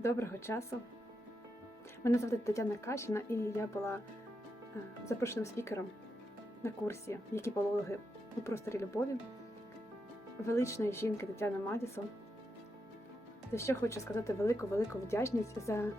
Доброго часу. Мене звати Тетяна Кащина, і я була е, запрошеним спікером на курсі Які пологи у просторі любові величної жінки Тетяни Мадісон. За що хочу сказати велику-велику вдячність за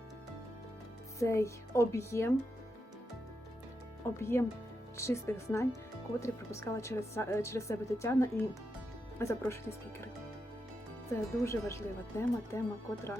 цей об'єм, об'єм чистих знань, котрі пропускала через, е, через себе Тетяна і запрошені спікери. Це дуже важлива тема, тема, котра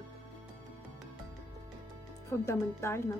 фундаментальна.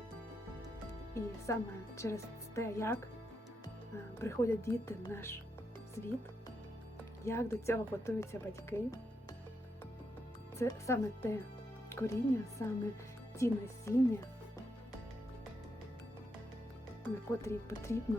І саме через те, як е, приходять діти в наш світ, як до цього готуються батьки. Це саме те коріння, саме ті насіння, на котрі потрібно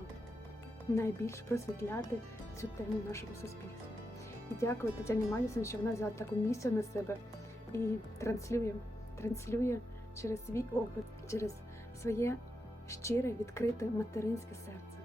найбільш просвітляти цю тему в нашому суспільстві. Дякую Тетяні Мадісон, що вона взяла таку місію на себе і транслює, транслює через свій опит, через своє щире, відкрите материнське серце.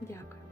Дякую.